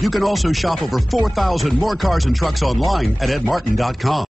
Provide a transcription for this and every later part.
You can also shop over 4,000 more cars and trucks online at edmartin.com.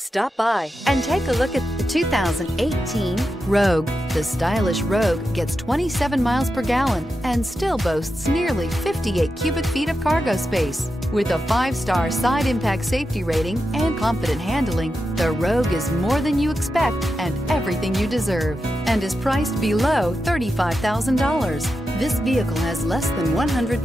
Stop by and take a look at the 2018 Rogue. The stylish Rogue gets 27 miles per gallon and still boasts nearly 58 cubic feet of cargo space. With a five-star side impact safety rating and confident handling, the Rogue is more than you expect and everything you deserve and is priced below $35,000. This vehicle has less than 100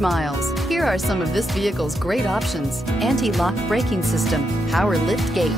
miles. Here are some of this vehicle's great options. Anti-lock braking system, power lift gate,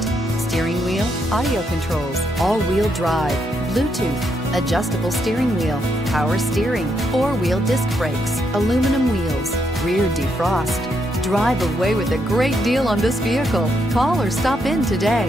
steering wheel, audio controls, all-wheel drive, Bluetooth, adjustable steering wheel, power steering, four-wheel disc brakes, aluminum wheels, rear defrost. Drive away with a great deal on this vehicle. Call or stop in today.